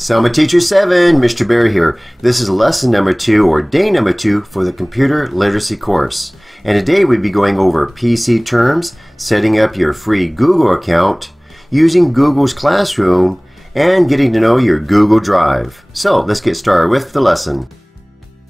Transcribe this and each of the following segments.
Selma Teacher 7, Mr. Berry here. This is lesson number two or day number two for the computer literacy course. And today we'll be going over PC terms, setting up your free Google account, using Google's Classroom, and getting to know your Google Drive. So let's get started with the lesson.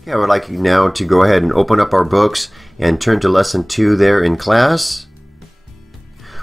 Okay, I would like you now to go ahead and open up our books and turn to lesson two there in class.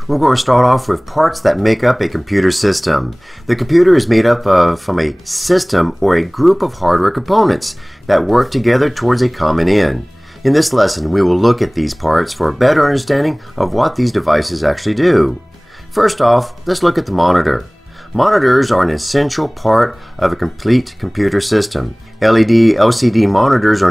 We're going to start off with parts that make up a computer system. The computer is made up of, from a system or a group of hardware components that work together towards a common end. In this lesson, we will look at these parts for a better understanding of what these devices actually do. First off, let's look at the monitor. Monitors are an essential part of a complete computer system. LED LCD monitors are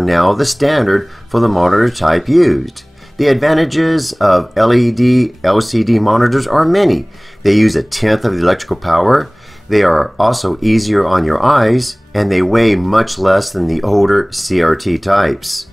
now the standard for the monitor type used. The advantages of LED LCD monitors are many. They use a tenth of the electrical power, they are also easier on your eyes, and they weigh much less than the older CRT types.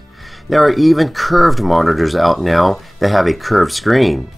There are even curved monitors out now that have a curved screen.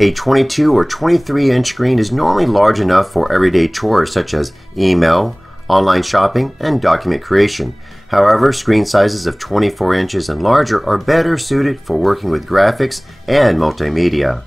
A 22 or 23 inch screen is normally large enough for everyday chores such as email, online shopping, and document creation. However, screen sizes of 24 inches and larger are better suited for working with graphics and multimedia.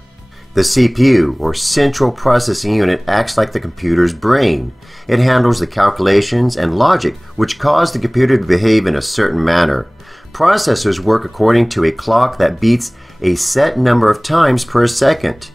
The CPU, or Central Processing Unit, acts like the computer's brain. It handles the calculations and logic which cause the computer to behave in a certain manner. Processors work according to a clock that beats a set number of times per second,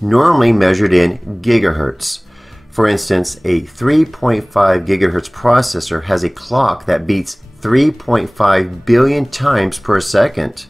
normally measured in gigahertz. For instance, a 3.5 gigahertz processor has a clock that beats 3.5 billion times per second.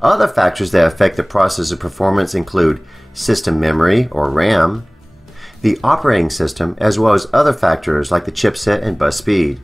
Other factors that affect the processor performance include system memory or RAM, the operating system, as well as other factors like the chipset and bus speed.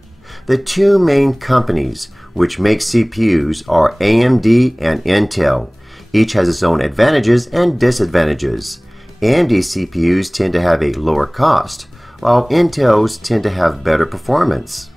The two main companies which make CPUs are AMD and Intel. Each has its own advantages and disadvantages. AMD CPUs tend to have a lower cost, while Intel's tend to have better performance.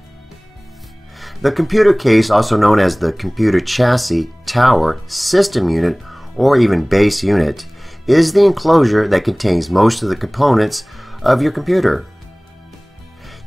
The computer case, also known as the computer chassis, tower, system unit, or even base unit, is the enclosure that contains most of the components of your computer.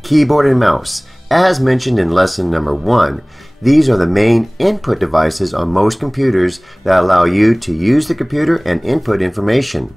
Keyboard and mouse. As mentioned in lesson number one, these are the main input devices on most computers that allow you to use the computer and input information.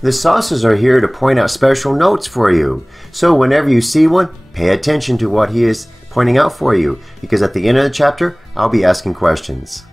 The sauces are here to point out special notes for you. So whenever you see one, pay attention to what he is pointing out for you because at the end of the chapter, I'll be asking questions.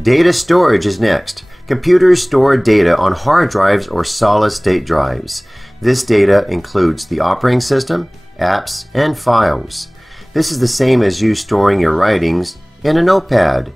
Data storage is next. Computers store data on hard drives or solid state drives. This data includes the operating system, apps, and files. This is the same as you storing your writings in a notepad.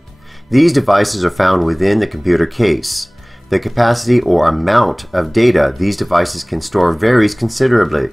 These devices are found within the computer case. The capacity or amount of data these devices can store varies considerably.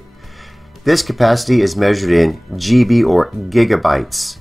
This capacity is measured in GB or gigabytes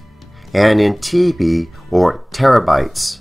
and in TB or terabytes.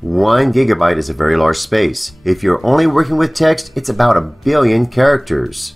One gigabyte is a very large space. If you're only working with text, it's about a billion characters.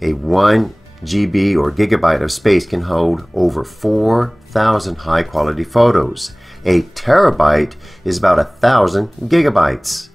A 1 GB or gigabyte of space can hold over 4,000 high quality photos. A terabyte is about a thousand gigabytes.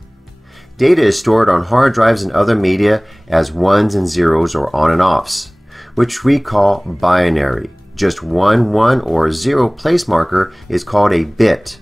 Data is stored on hard drives and other media as ones and zeros or on and offs, which we call binary. Just one, one, or zero place marker is called a bit.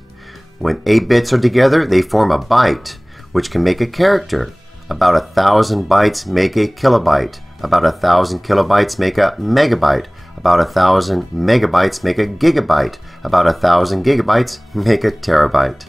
When eight bits are together, they form a byte, which can make a character. About a thousand bytes make a kilobyte. About a thousand kilobytes make a megabyte. About a thousand megabytes make a gigabyte. About a thousand gigabytes make a terabyte.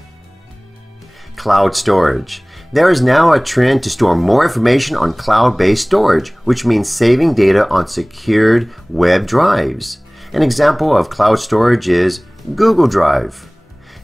Cloud storage. There is now a trend to store more information on cloud-based storage, which means saving data on secured web drives. An example of cloud storage is Google Drive.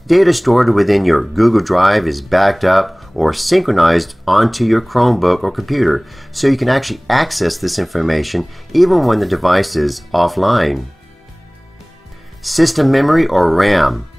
Data stored within your Google Drive is backed up or synchronized onto your Chromebook or computer, so you can actually access this information even when the device is offline. System memory or RAM.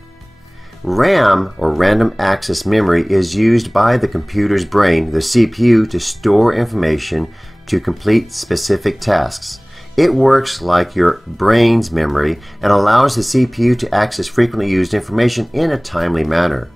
RAM, or Random Access Memory, is used by the computer's brain, the CPU, to store information to complete specific tasks. It works like your brain's memory and allows the CPU to access frequently used information in a timely manner.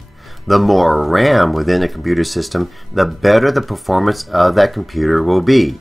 The more RAM within a computer system, the better the performance of that computer will be.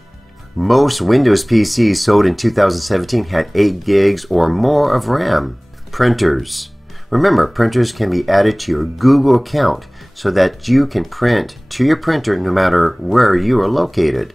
Most Windows PCs sold in 2017 had 8 gigs or more of RAM. Printers. Remember, printers can be added to your Google account so that you can print to your printer no matter where you are located.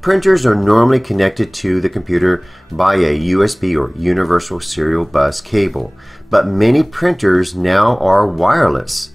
Printers are normally connected to the computer by a USB or Universal Serial Bus cable, but many printers now are wireless.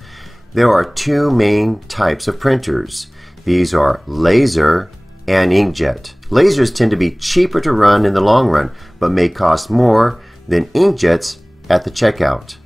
There are two main types of printers. These are laser and inkjet. Lasers tend to be cheaper to run in the long run, but may cost more than inkjets at the checkout.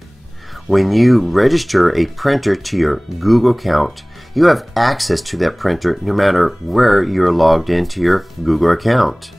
When you register a printer to your Google account, you have access to that printer no matter where you're logged into your Google account.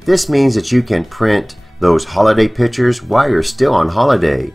This means that you can print those holiday pictures while you're still on holiday.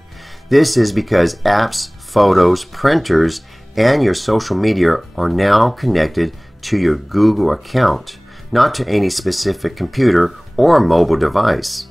This is because apps, photos, printers, and your social media are now connected to your Google account, not to any specific computer or mobile device.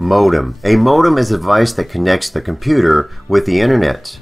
Modem. A modem is a device that connects the computer with the internet.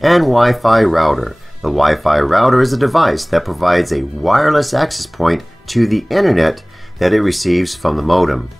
And Wi-Fi router. The Wi-Fi router is a device that provides a wireless access point to the internet that it receives from the modem.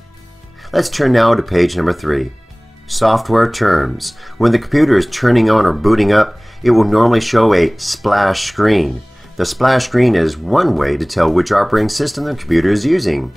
Let's turn now to page number 3. Software terms. When the computer is turning on or booting up, it will normally show a splash screen. The splash screen is one way to tell which operating system the computer is using.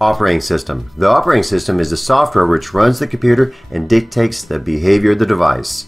Operating system. The operating system is the software which runs the computer and dictates the behavior of the device.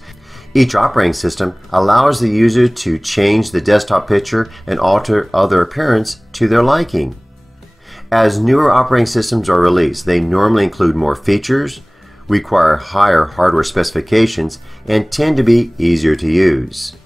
Each operating system allows the user to change the desktop picture and alter other appearance to their liking. As newer operating systems are released, they normally include more features, require higher hardware specifications, and tend to be easier to use.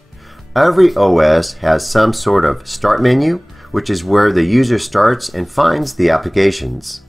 Every OS has some sort of start menu, which is where the user starts and finds the applications.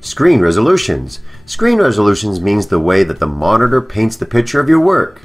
Screen resolutions. Screen resolutions means the way that the monitor paints the picture of your work.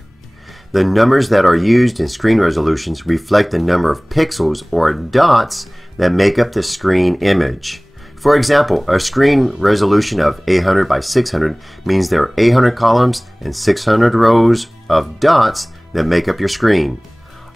The numbers that are used in screen resolutions reflect the number of pixels or dots that make up the screen image. For example, a screen resolution of 800 by 600 means there are 800 columns and 600 rows of dots that make up your screen.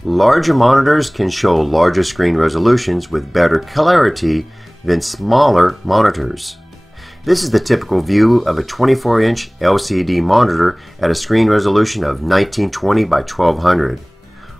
Larger monitors can show larger screen resolutions with better clarity than smaller monitors. This is the typical view of a 24-inch LCD monitor at a screen resolution of 1920 by 1200.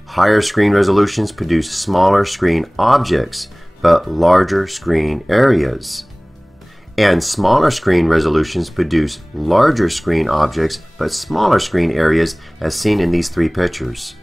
Higher screen resolutions produce smaller screen objects, but larger screen areas. And smaller screen resolutions produce larger screen objects, but smaller screen areas as seen in these three pictures.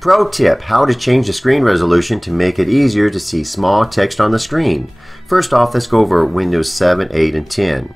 Pro tip, how to change the screen resolution to make it easier to see small text on the screen. First off, let's go over Windows 7, 8, and 10.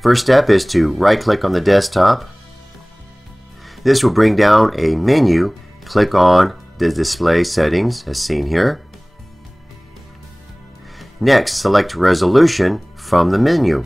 First step is to right click on the desktop. This will bring down a menu. Click on the display settings as seen here. Next, select resolution from the menu.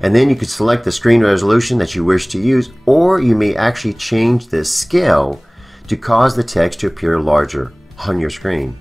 And then you can select the screen resolution that you wish to use or you may actually change the scale to cause the text to appear larger on your screen.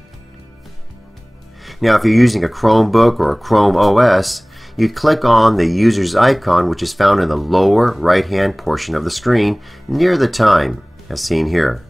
Now if you're using a Chromebook or a Chrome OS, you click on the user's icon which is found in the lower right hand portion of the screen near the time as seen here.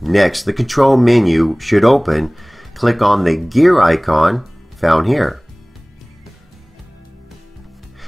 Next, the control menu should open. Click on the gear icon found here.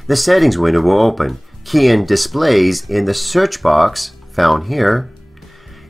The settings window will open. Key in displays in the search box found here,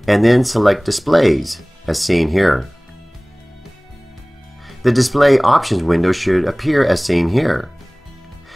and then select Displays, as seen here. The Display Options window should appear as seen here.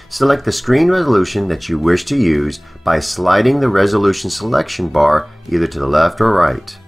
Select the screen resolution that you wish to use by sliding the resolution selection bar either to the left or right.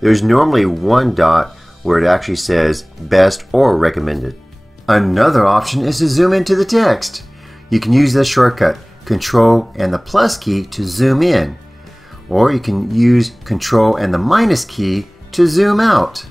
There's normally one dot where it actually says best or recommended. Another option is to zoom into the text. You can use this shortcut, Control and the plus key to zoom in or you can use Control and the minus key to zoom out.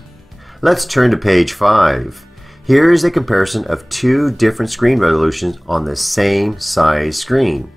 Let's turn to page 5. Here is a comparison of two different screen resolutions on the same size screen.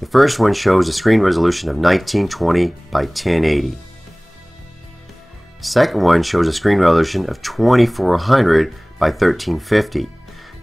The first one shows a screen resolution of 1920 by 1080. Second one shows a screen resolution of 2400 by 1350.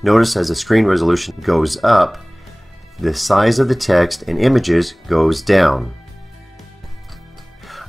Notice as the screen resolution goes up, the size of the text and images goes down.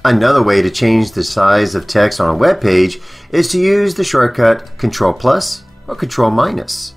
Another way to change the size of text on a web page is to use the shortcut Control plus or Control minus.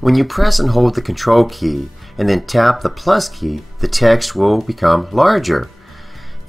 When you press and hold the Control key and then tap the plus key, the text will become larger.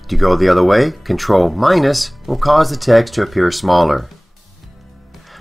To go the other way, Control minus will cause the text to appear smaller.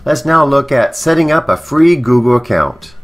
Let's now look at setting up a free Google account.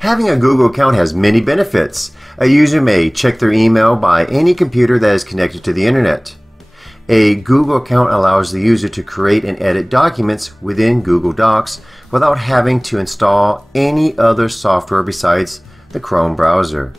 Having a Google account has many benefits. A user may check their email by any computer that is connected to the internet. A Google account allows the user to create and edit documents within Google Docs without having to install any other software besides the Chrome browser.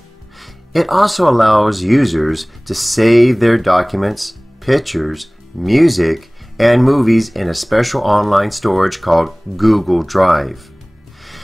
It also allows users to save their documents, pictures, music, and movies in a special online storage called Google Drive.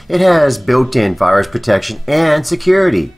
It has built-in virus protection and security.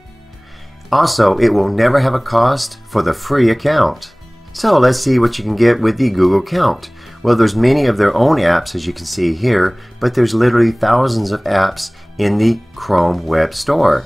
Also, it will never have a cost for the free account. So let's see what you can get with the Google account. Well, there's many of their own apps as you can see here, but there's literally thousands of apps in the Chrome Web Store.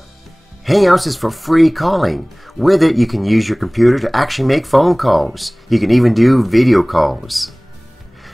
Hangouts is for free calling. With it, you can use your computer to actually make phone calls. You can even do video calls.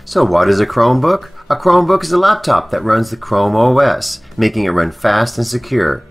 So what is a Chromebook? A Chromebook is a laptop that runs the Chrome OS, making it run fast and secure.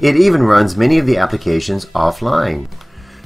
It even runs many of the applications offline.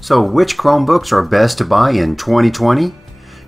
So which Chromebooks are best to buy in 2020?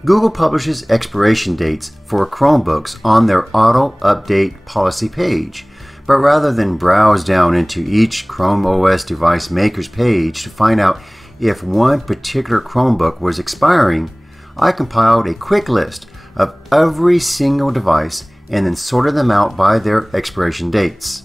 Google publishes expiration dates for Chromebooks on their auto update policy page. But rather than browse down into each Chrome OS device maker's page to find out if one particular Chromebook was expiring, I compiled a quick list of every single device and then sorted them out by their expiration dates.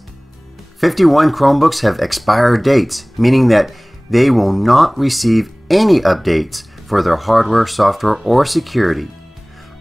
51 Chromebooks have expired dates, meaning that they will not receive any updates for their hardware, software, or security.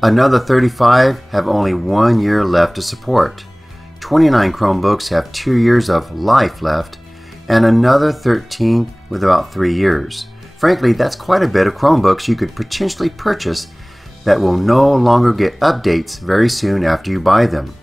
Another 35 have only one year left to support. 29 Chromebooks have two years of life left, and another 13 with about three years. Frankly, that's quite a bit of Chromebooks you could potentially purchase that will no longer get updates very soon after you buy them.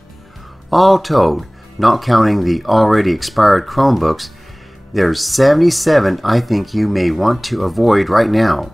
All told, not counting the already expired Chromebooks, there's 77 I think you may want to avoid right now.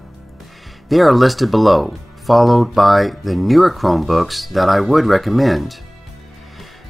They are listed below, followed by the newer Chromebooks that I would recommend.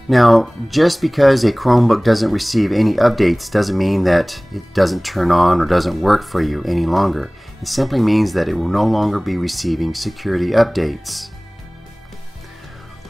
Now, just because a Chromebook doesn't receive any updates doesn't mean that it doesn't turn on or doesn't work for you any longer. It simply means that it will no longer be receiving security updates.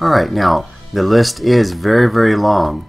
Alright, now the list is very, very long.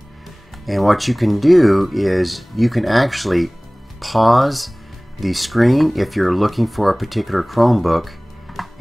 And what you can do is you can actually pause the screen if you're looking for a particular Chromebook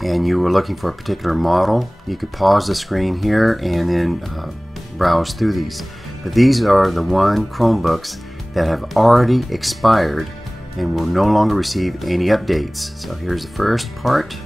and you were looking for a particular model. You could pause the screen here and then uh, browse through these. But these are the one Chromebooks that have already expired and will no longer receive any updates. So here's the first part.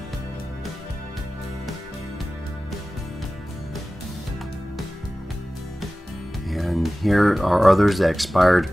And here are others that expired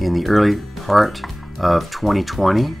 in the early part of 2020.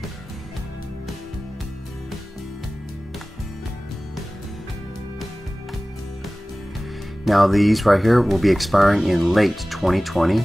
Now these right here will be expiring in late 2020.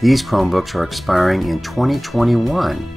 These Chromebooks are expiring in 2021.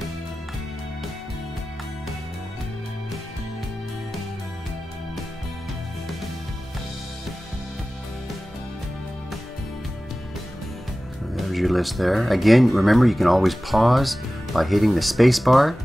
There. Again, remember you can always pause by hitting the spacebar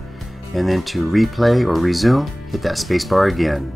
and then to replay or resume, hit that spacebar again.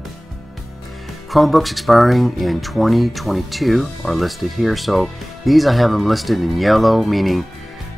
Chromebooks expiring in 2022 are listed here. So these I have them listed in yellow, meaning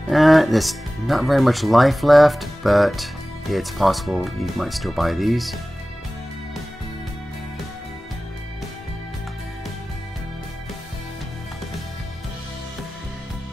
eh, there's not very much life left, but it's possible you might still buy these.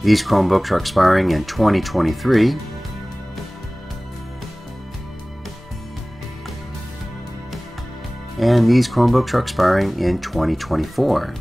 These Chromebooks are expiring in 2023. And these Chromebooks are expiring in 2024.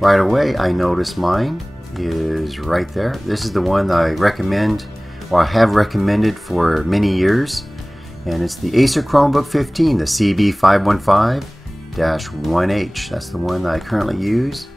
Right away, I notice mine is right there. This is the one I recommend, or I have recommended for many years. And it's the Acer Chromebook 15, the CB515 1H. That's the one that I currently use.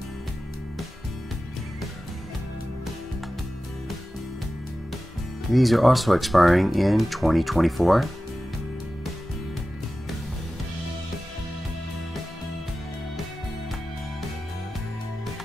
These are also expiring in 2024.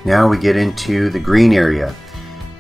Now we get into the green area.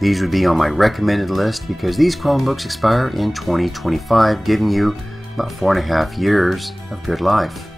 These would be on my recommended list because these Chromebooks expire in 2025, giving you about four and a half years of good life.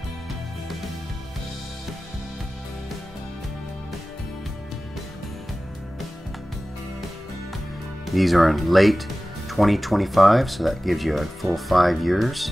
These are in late 2025, so that gives you a full five years.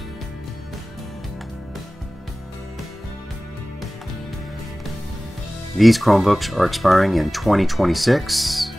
These Chromebooks are expiring in 2026.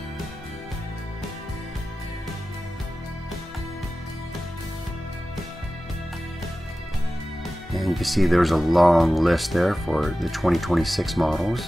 And you can see there's a long list there for the 2026 models.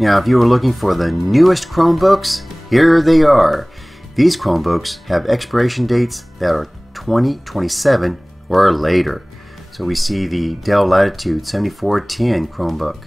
Now, if you were looking for the newest Chromebooks, here they are. These Chromebooks have expiration dates that are 2027 or later. So we see the Dell Latitude 7410 Chromebook.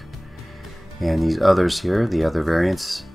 And these others here, the other variants,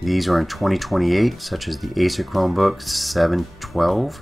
these are in 2028, such as the Acer Chromebook 712.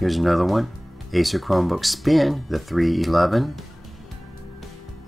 Here's another one, Acer Chromebook Spin, the 311.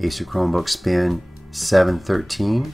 Acer Chromebook Spin 713.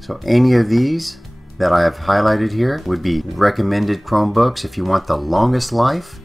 So any of these that I have highlighted here would be recommended Chromebooks if you want the longest life.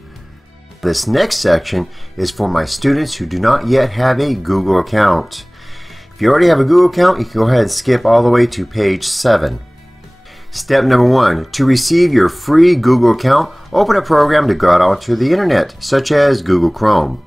This next section is for my students who do not yet have a Google account. If you already have a Google account, you can go ahead and skip all the way to page 7. Step number one, to receive your free Google account, open a program to go out onto the internet, such as Google Chrome.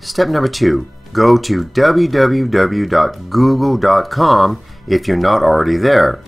Step number two, go to www.google.com if you're not already there.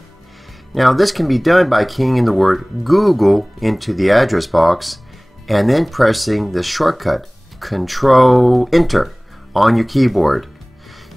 Now this can be done by keying in the word Google into the address box and then pressing the shortcut Control Enter on your keyboard.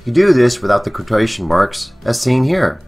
You do this without the quotation marks as seen here.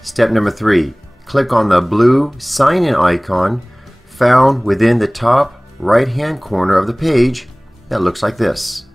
Step number three, click on the blue sign in icon found within the top right hand corner of the page that looks like this.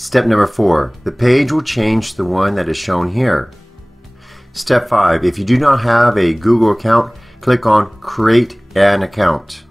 Step number four, the page will change to the one that is shown here. Step five, if you do not have a Google account, click on create an account.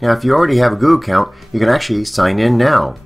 Now if you already have a Google account, you can actually sign in now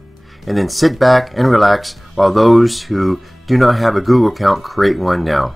and then sit back and relax while those who do not have a Google account create one now.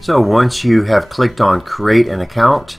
So once you have clicked on create an account,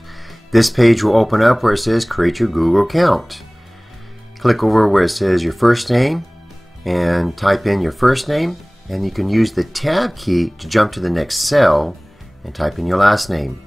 this page will open up where it says create your Google account. Click over where it says your first name and type in your first name and you can use the tab key to jump to the next cell and type in your last name.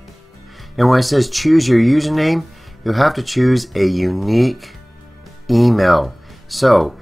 And when it says choose your username, you'll have to choose a unique email. So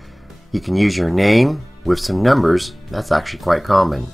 you can use your name with some numbers, that's actually quite common.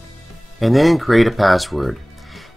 And then create a password.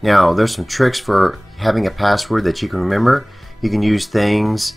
Now there's some tricks for having a password that you can remember. You can use things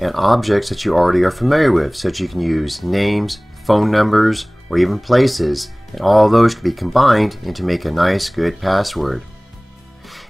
and objects that you already are familiar with, such you can use names, phone numbers, or even places, and all those can be combined into make a nice good password.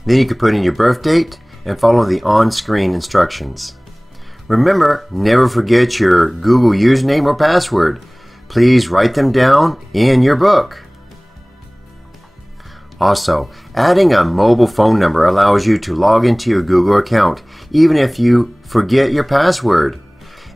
Then you can put in your birth date and follow the on-screen instructions. Remember, never forget your Google username or password. Please write them down in your book. Also, adding a mobile phone number allows you to log into your Google account even if you forget your password.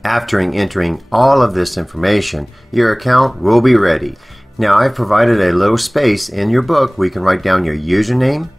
After entering all of this information, your account will be ready. Now I've provided a little space in your book where you can write down your username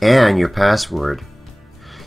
and your password.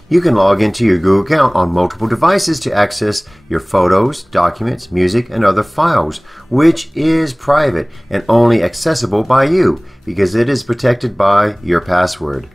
You can log into your Google account on multiple devices to access your photos, documents, music, and other files, which is private and only accessible by you because it is protected by your password.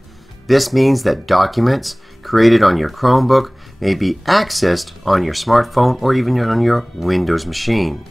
This means that documents created on your Chromebook may be accessed on your smartphone or even on your Windows machine.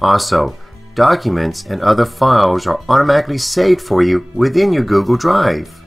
Also, documents and other files are automatically saved for you within your Google Drive.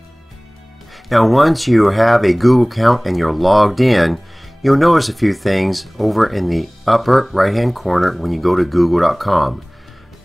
Now once you have a Google account and you're logged in, you'll notice a few things over in the upper right hand corner when you go to google.com.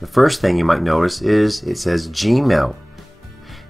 The first thing you might notice is it says Gmail.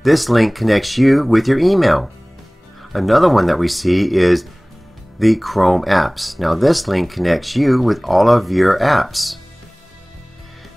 This link connects you with your email. Another one that we see is the Chrome apps. Now this link connects you with all of your apps.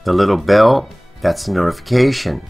The little bell, that's the notification.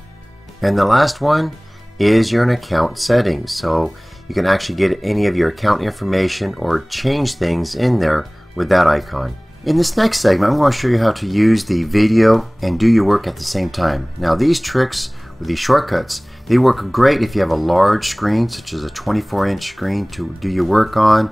And the last one is your account settings. So you can actually get any of your account information or change things in there with that icon. In this next segment, I'm going to show you how to use the video and do your work at the same time. Now these tricks with these shortcuts, they work great if you have a large screen, such as a 24 inch screen to do your work on.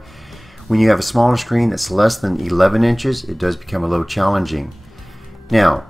When you have a smaller screen that's less than 11 inches, it does become a little challenging. Now,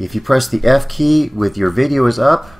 if you press the F key with your video is up,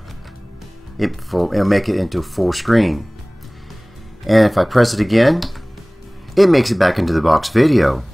it will, make it into full screen. And if I press it again, it makes it back into the box video.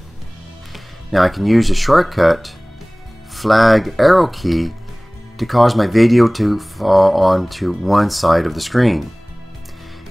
Now I can use the shortcut flag arrow key to cause my video to fall onto one side of the screen.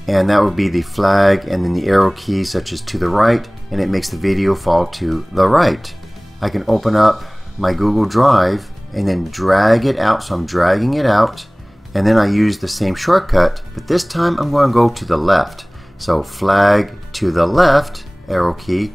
And that would be the flag and then the arrow key such as to the right and it makes the video fall to the right. I can open up my Google Drive and then drag it out so I'm dragging it out and then I use the same shortcut but this time I'm going to go to the left. So flag to the left arrow key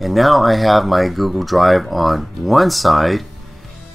and now I have my Google Drive on one side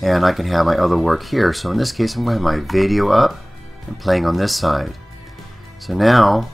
and I can have my other work here. So in this case, I'm going to have my video up and playing on this side. So now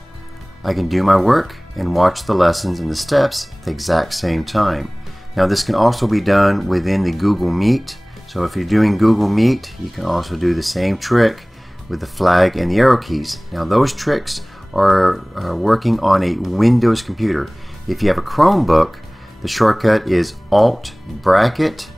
I can do my work and watch the lessons and the steps at the exact same time. Now this can also be done within the Google Meet. So if you're doing Google Meet, you can also do the same trick with the flag and the arrow keys. Now those tricks are, are working on a Windows computer. If you have a Chromebook, the shortcut is Alt bracket.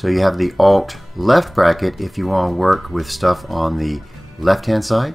So you have the Alt left bracket if you want to work with stuff on the left hand side.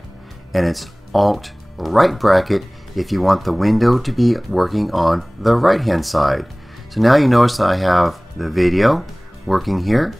And it's Alt right bracket if you want the window to be working on the right hand side. So now you notice I have the video working here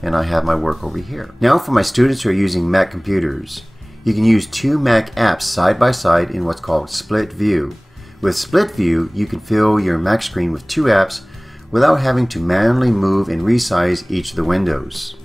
and I have my work over here. Now for my students who are using Mac computers, you can use two Mac apps side by side in what's called split view. With split view, you can fill your Mac screen with two apps without having to manually move and resize each of the windows.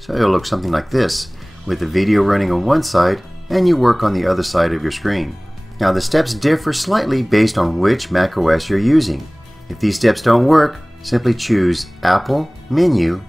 So it'll look something like this, with the video running on one side and you work on the other side of your screen. Now the steps differ slightly based on which Mac OS you're using. If these steps don't work, simply choose Apple, Menu,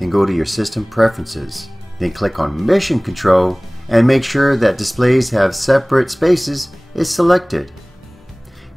and go to your System Preferences. Then click on Mission Control and make sure that displays have separate spaces is selected.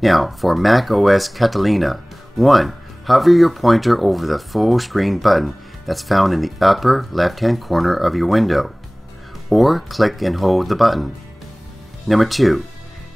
Now, for Mac OS Catalina, 1. Hover your pointer over the full screen button that's found in the upper left hand corner of your window, or click and hold the button. Number 2.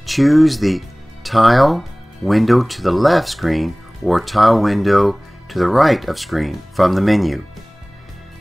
Choose the tile window to the left screen or tile window to the right of screen from the menu.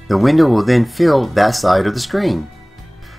The window will then fill that side of the screen.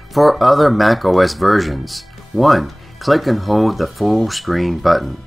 For other Mac OS versions, 1. Click and hold the full screen button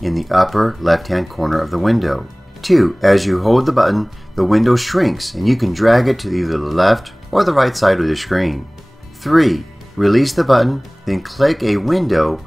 in the upper left hand corner of the window. 2. As you hold the button, the window shrinks and you can drag it to either the left or the right side of the screen. 3. Release the button, then click a window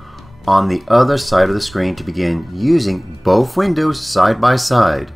on the other side of the screen to begin using both windows side by side.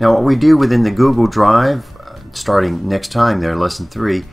Now what we do within the Google Drive, uh, starting next time there, lesson 3,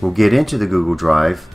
we'll get into the Google Drive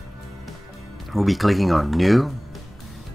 we'll be clicking on New,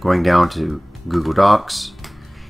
going down to Google Docs,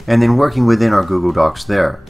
and then working within our Google Docs there.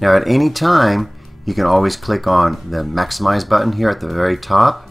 Now at any time, you can always click on the Maximize button here at the very top,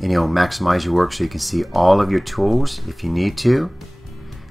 and it'll maximize your work so you can see all of your tools if you need to.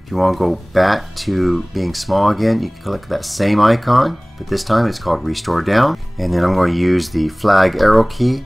If you want to go back to being small again, you can click that same icon, but this time it's called Restore Down. And then I'm going to use the flag arrow key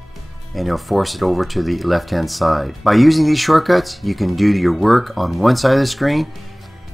and it'll force it over to the left hand side. By using these shortcuts you can do your work on one side of the screen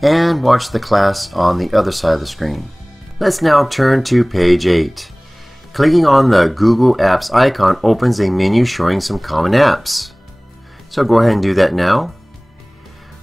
and watch the class on the other side of the screen. Let's now turn to page 8. Clicking on the Google Apps icon opens a menu showing some common apps. So go ahead and do that now.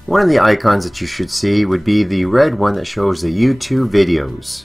One of the icons that you should see would be the red one that shows the YouTube videos.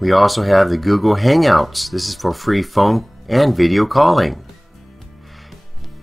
We also have the Google Hangouts. This is for free phone and video calling.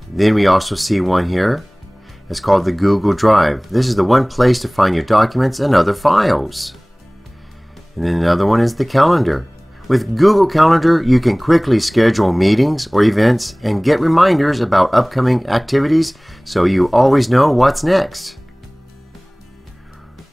Then we also see one here. It's called the Google Drive. This is the one place to find your documents and other files. And then another one is the calendar. With Google Calendar, you can quickly schedule meetings or events and get reminders about upcoming activities so you always know what's next.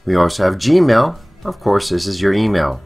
We also have Gmail. Of course, this is your email.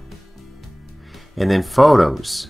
And then Photos.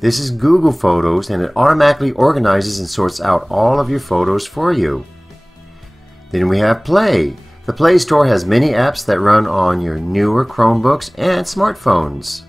This is Google Photos and it automatically organizes and sorts out all of your photos for you. Then we have Play. The Play Store has many apps that run on your newer Chromebooks and smartphones.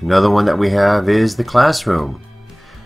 Another one that we have is the Classroom.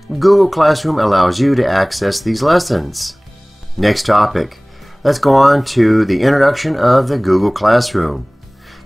Google Classroom allows you to access these lessons. Next topic. Let's go on to the introduction of the Google Classroom.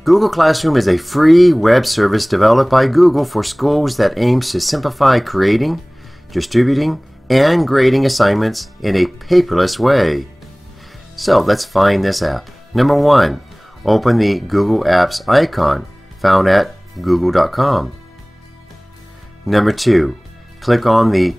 Google Classroom is a free web service developed by Google for schools that aims to simplify creating, distributing, and grading assignments in a paperless way. So let's find this app. Number one, open the Google Apps icon found at google.com. Number two, click on the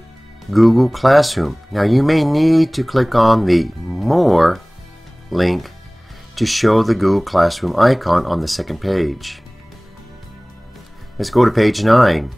Google Classroom. Now you may need to click on the More link to show the Google Classroom icon on the second page. Let's go to page 9.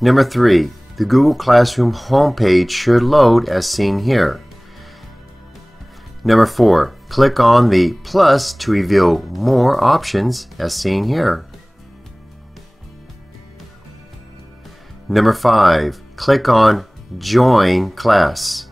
Number 3. The Google Classroom homepage should load as seen here. Number 4. Click on the plus to reveal more options as seen here. Number 5. Click on Join Class.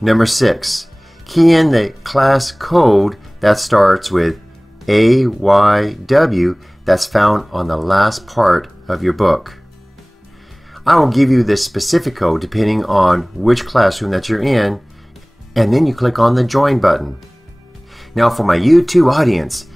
Number six, key in the class code that starts with AYW that's found on the last part of your book. I will give you this specific code depending on which classroom that you're in, and then you click on the join button. Now for my YouTube audience,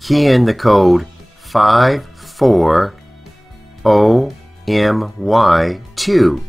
key in the code 54OMY2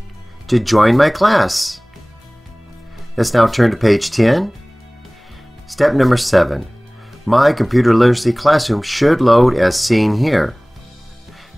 to join my class. Let's now turn to page 10. Step number 7. My Computer Literacy Classroom should load as seen here.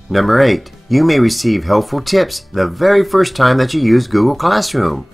Number 8. You may receive helpful tips the very first time that you use Google Classroom.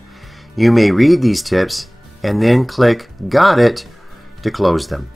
You may read these tips and then click Got It to close them.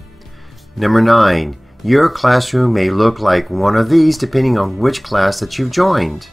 Number 9. Your classroom may look like one of these depending on which class that you've joined.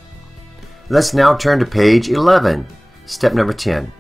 Let's now turn to page 11. Step number 10.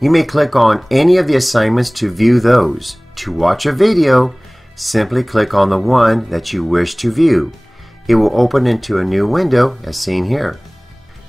You may click on any of the assignments to view those. To watch a video, simply click on the one that you wish to view. It will open into a new window as seen here.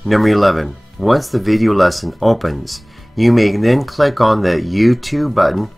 Number 11. Once the video lesson opens, you may then click on the YouTube button,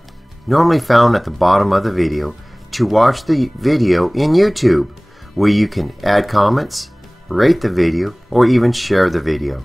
normally found at the bottom of the video, to watch the video in YouTube, where you can add comments, rate the video, or even share the video.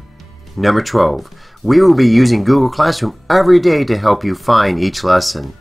Number 12. We will be using Google Classroom every day to help you find each lesson.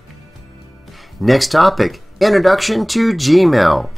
Next topic, Introduction to Gmail.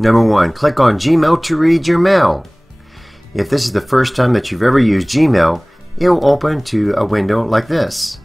Number one, click on Gmail to read your mail. If this is the first time that you've ever used Gmail, it will open to a window like this.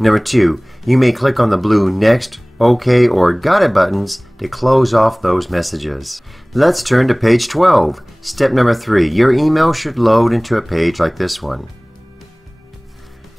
Number two, you may click on the blue Next, OK, or Got It buttons to close off those messages. Let's turn to page 12. Step number three, your email should load into a page like this one.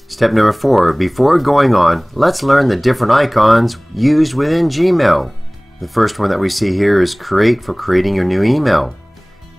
Step number four, before going on, let's learn the different icons used within Gmail. The first one that we see here is Create for creating your new email.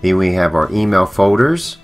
Then we have our email folders.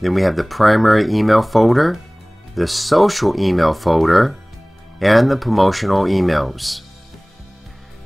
Then we have the primary email folder, the social email folder, and the promotional emails.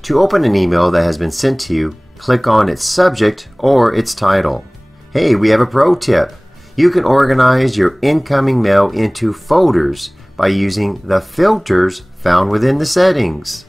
To open an email that has been sent to you, click on its subject or its title. Hey, we have a pro tip. You can organize your incoming mail into folders by using the filters found within the settings.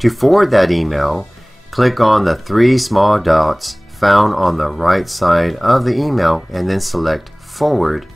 To forward that email, click on the three small dots found on the right side of the email and then select Forward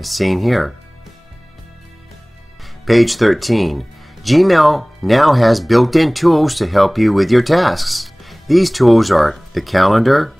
as seen here. Page 13. Gmail now has built-in tools to help you with your tasks. These tools are the calendar,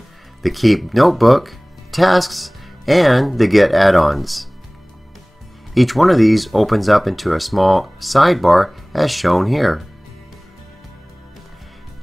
the Keep Notebook, Tasks, and the Get add-ons. Each one of these opens up into a small sidebar as shown here.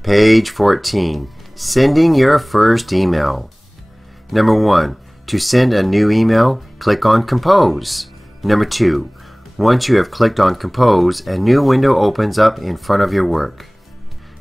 Page 14. Sending your first email. Number 1. To send a new email, click on Compose. Number 2. Once you have clicked on Compose, a new window opens up in front of your work.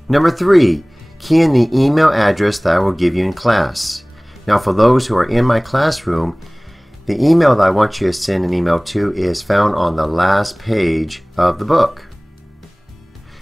Number 3. Key in the email address that I will give you in class. Now for those who are in my classroom, the email that I want you to send an email to is found on the last page of the book.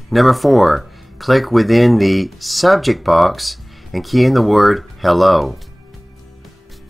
Number four, click within the subject box and key in the word hello.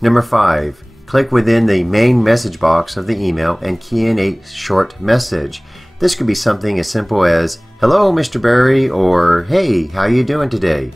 Number 5. Click within the main message box of the email and key in a short message. This could be something as simple as, Hello Mr. Berry or Hey, how you doing today?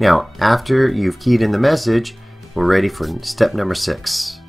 Now, after you've keyed in the message, we're ready for step number 6.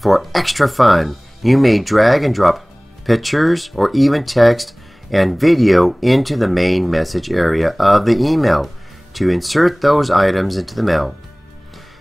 For extra fun, you may drag and drop pictures or even text and video into the main message area of the email to insert those items into the mail.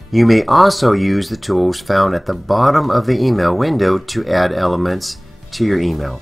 You may also use the tools found at the bottom of the email window to add elements to your email.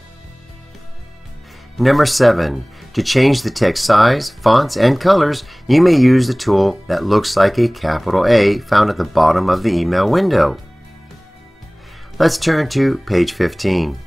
Number 7. To change the text size, fonts, and colors, you may use the tool that looks like a capital A found at the bottom of the email window. Let's turn to page 15.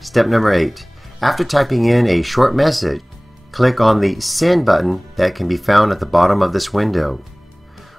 Step number 8. After typing in a short message, click on the Send button that can be found at the bottom of this window.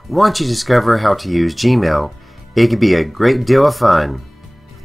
Once you discover how to use Gmail, it can be a great deal of fun.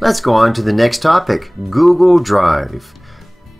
Let's go on to the next topic, Google Drive.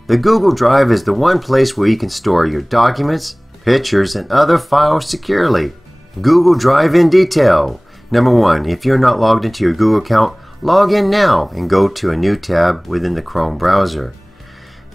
The Google Drive is the one place where you can store your documents, pictures, and other files securely. Google Drive in detail. Number one, if you're not logged into your Google account, log in now and go to a new tab within the Chrome browser.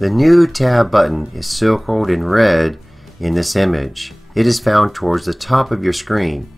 The new tab button is circled in red in this image. It is found towards the top of your screen.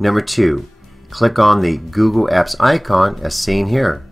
Number 2. Click on the Google Apps icon as seen here.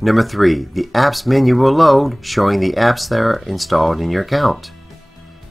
Number 3. The Apps menu will load showing the apps that are installed in your account.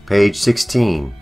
Page 16.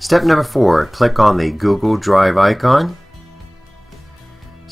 Step number 4. Click on the Google Drive icon.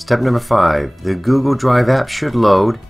Step number 5. The Google Drive app should load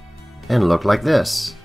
and look like this.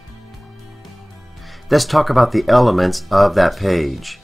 Let's talk about the elements of that page.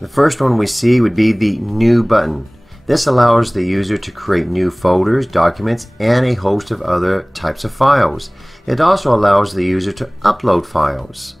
The first one we see would be the New button. This allows the user to create new folders, documents, and a host of other types of files. It also allows the user to upload files.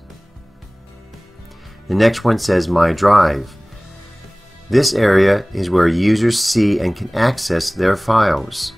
The next one says My Drive. This area is where users see and can access their files.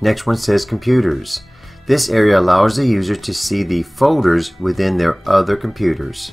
Next one says Computers. This area allows the user to see the folders within their other computers.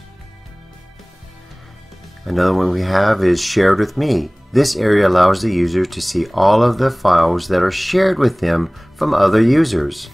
Another one we have is shared with me. This area allows the user to see all of the files that are shared with them from other users.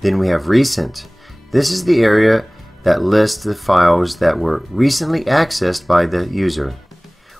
Then we have recent. This is the area that lists the files that were recently accessed by the user.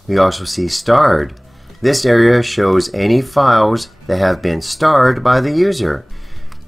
We also see starred. This area shows any files that have been starred by the user.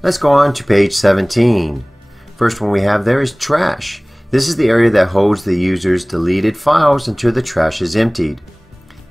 Let's go on to page 17. First one we have there is trash. This is the area that holds the user's deleted files until the trash is emptied.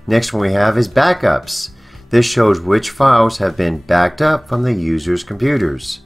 Next one we have is backups. This shows which files have been backed up from the user's computers.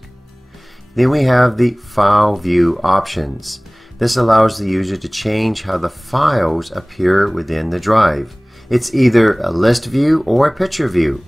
Then we have the File View options. This allows the user to change how the files appear within the drive. It's either a list view or a picture view.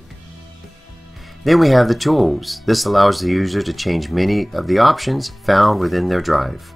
Then we have the tools. This allows the user to change many of the options found within their drive.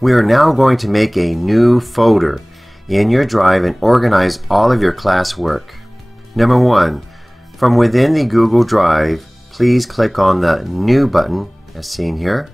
We are now going to make a new folder in your drive and organize all of your class work. Number one, from within the Google Drive, please click on the New button as seen here.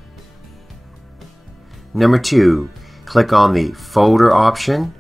Number two, click on the Folder option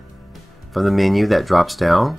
from the menu that drops down.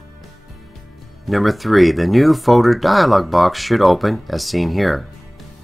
Number three, the New Folder dialog box should open as seen here.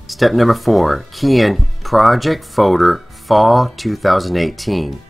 Step number four, key in Project Folder fall 2018.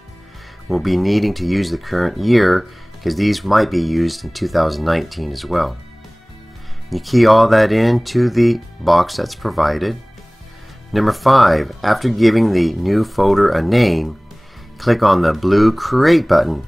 We'll be needing to use the current year because these might be used in 2019 as well. You key all that into the box that's provided. Number 5. After giving the new folder a name, click on the blue Create button.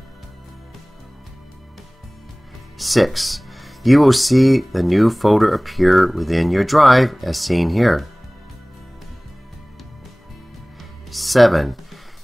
6. You will see the new folder appear within your drive as seen here. 7.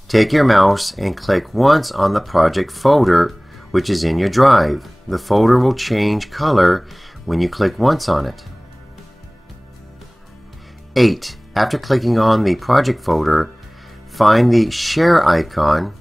Take your mouse and click once on the project folder which is in your drive. The folder will change color when you click once on it. 8. After clicking on the project folder, find the share icon.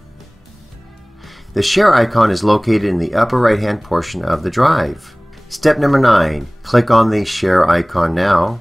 The share icon is located in the upper right hand portion of the drive. Step number 9. Click on the share icon now.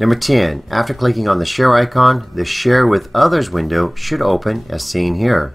Number 10, after clicking on the share icon, the share with others window should open as seen here.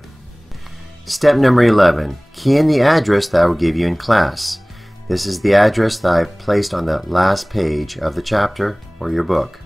Step number 11, key in the address that I will give you in class. This is the address that I've placed on the last page of the chapter or your book.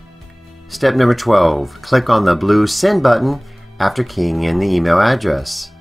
Step number 12, click on the blue send button after keying in the email address.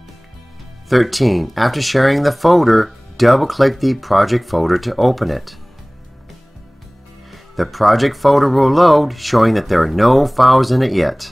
13, after sharing the folder, double click the project folder to open it. The project folder will load showing that there are no files in it yet.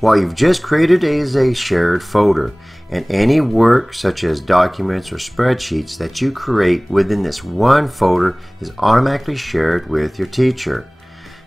While you've just created is a shared folder and any work such as documents or spreadsheets that you create within this one folder is automatically shared with your teacher.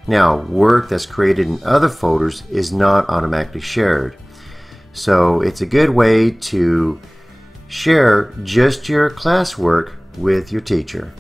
Now work that's created in other folders is not automatically shared. So it's a good way to share just your classwork with your teacher.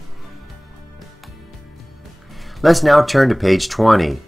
Let's now turn to page 20.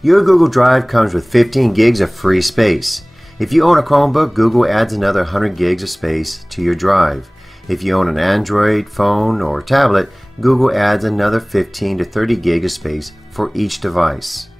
Your Google Drive comes with 15 gigs of free space. If you own a Chromebook, Google adds another 100 gigs of space to your drive. If you own an Android phone or tablet, Google adds another 15 to 30 gig of space for each device.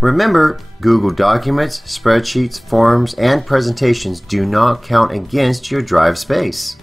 Remember, Google Documents, spreadsheets, forms, and presentations do not count against your drive space.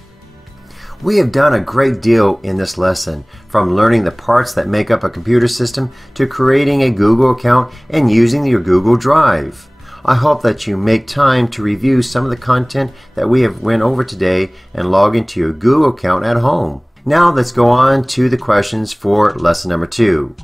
We have done a great deal in this lesson, from learning the parts that make up a computer system to creating a Google account and using your Google Drive. I hope that you make time to review some of the content that we have went over today and log into your Google account at home. Now let's go on to the questions for lesson number two.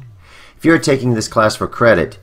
If you're taking this class for credit,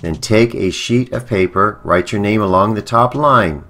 then take a sheet of paper, write your name along the top line.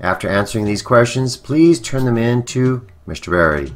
After answering these questions, please turn them in to Mr. Berry.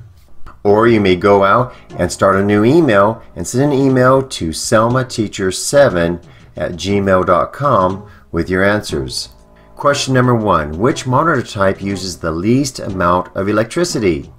Or you may go out and start a new email and send an email to selmateacher7 at gmail.com with your answers. Question number one Which monitor type uses the least amount of electricity?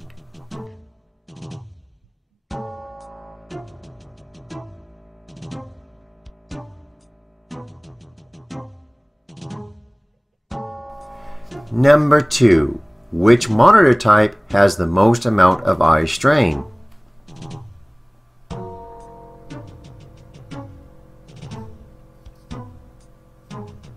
Number two which monitor type has the most amount of eye strain?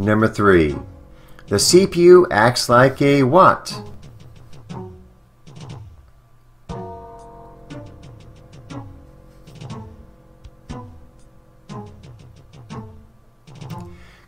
Number 3. The CPU acts like a what?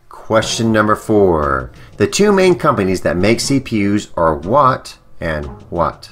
Question number four. The two main companies that make CPUs are what and what?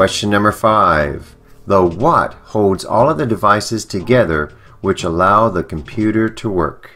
Question number five. The what holds all of the devices together which allow the computer to work.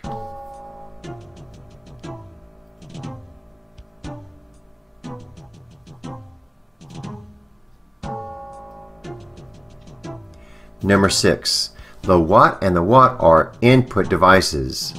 Number 6. The what and the what are input devices.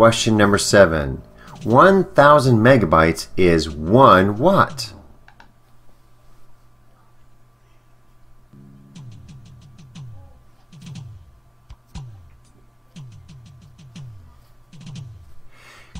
Question number 7. 1000 megabytes is 1 what?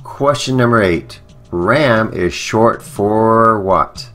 Question number eight. RAM is short for what?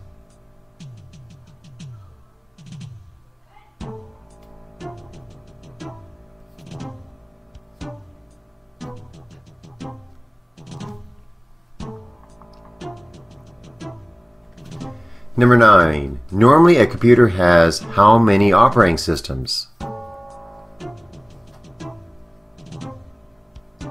Number 9. Normally a computer has how many operating systems?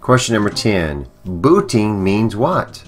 Question number 10. Booting means what?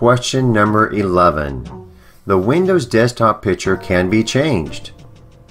Question number 11. The Windows desktop picture can be changed.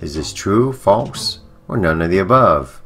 Is this true, false, or none of the above?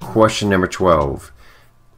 Question number 12.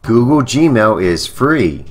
Google Gmail is free.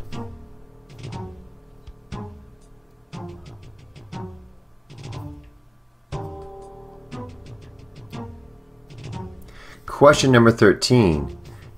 Question number 13.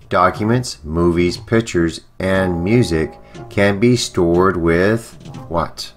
Documents, movies, pictures, and music can be stored with what?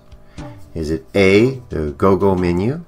Is it A, the GoGo menu,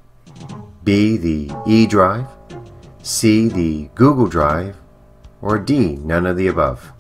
B, the E drive, C, the Google Drive, or D, none of the above?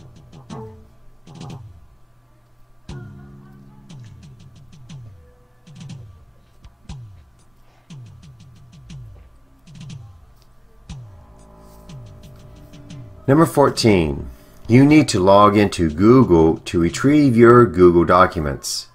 Number 14. You need to log into Google to retrieve your Google documents.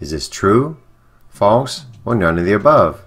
Is this true, false, or none of the above?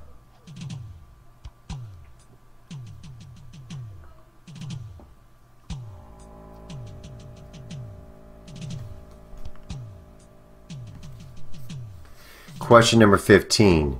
Question number 15.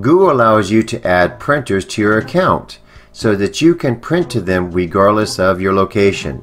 Google allows you to add printers to your account so that you can print to them regardless of your location.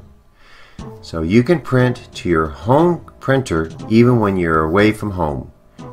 So you can print to your home printer even when you're away from home.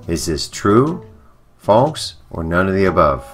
Is this true, false, or none of the above?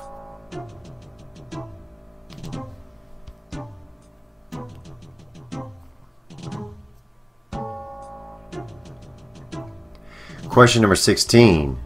Question number 16.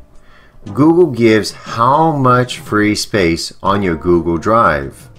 Google gives how much free space on your Google Drive?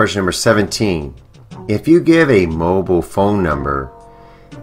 Question number 17. If you give a mobile phone number,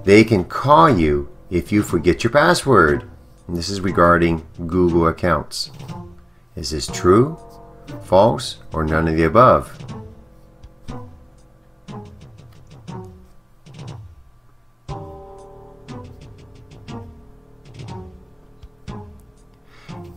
they can call you if you forget your password. And this is regarding Google accounts. Is this true, false, or none of the above?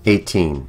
Eighteen.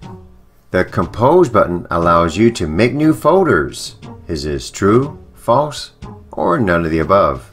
The Compose button allows you to make new folders. Is this true, false, or none of the above?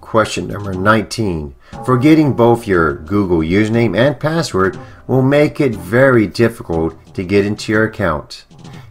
Question number 19. Forgetting both your Google username and password will make it very difficult to get into your account.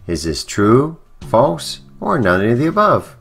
Is this true, false, or none of the above?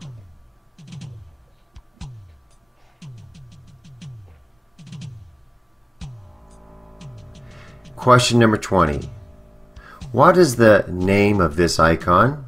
Question number 20. What is the name of this icon?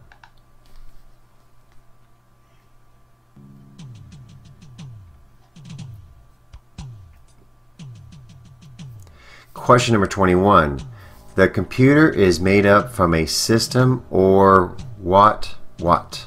Question number 21. The computer is made up from a system or what what?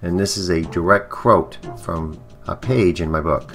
And this is a direct quote from a page in my book.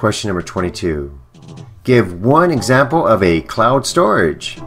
Question number 22. Give one example of a cloud storage.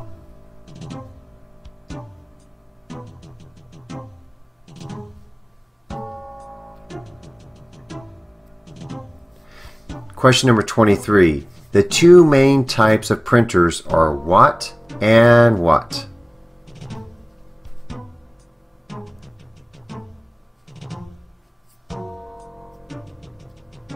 Question number 23. The two main types of printers are what and what?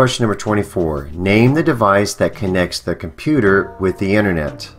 Question number 24. Name the device that connects the computer with the internet.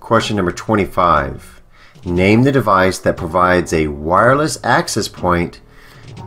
Question number 25. Name the device that provides a wireless access point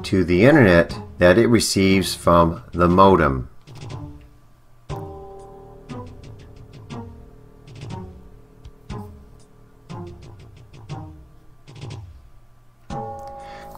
to the internet that it receives from the modem.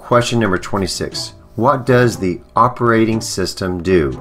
Question number 26. What does the operating system do?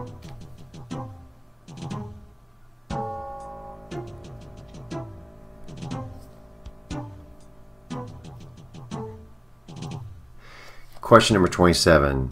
Question number 27.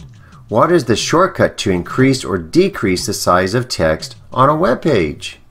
What is the shortcut to increase or decrease the size of text on a web page?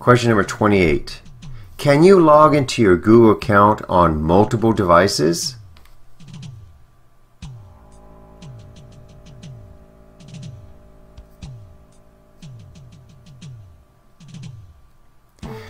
Question number 28. Can you log into your Google account on multiple devices?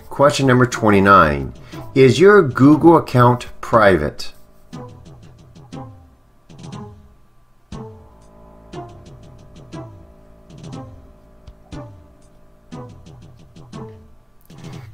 Question number 29. Is your Google account private?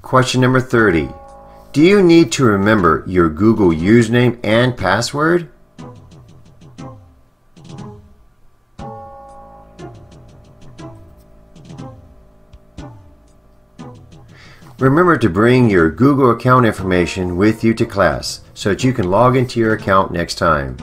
Question number 30. Do you need to remember your Google username and password? Remember to bring your Google account information with you to class so that you can log into your account next time.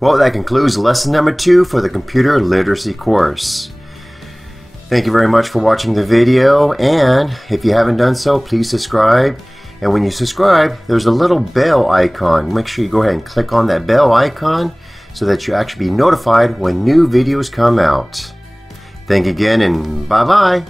Well, that concludes lesson number two for the computer literacy course. Thank you very much for watching the video and if you haven't done so, please subscribe. And when you subscribe, there's a little bell icon. Make sure you go ahead and click on that bell icon so that you actually be notified when new videos come out. Thank you again and bye-bye.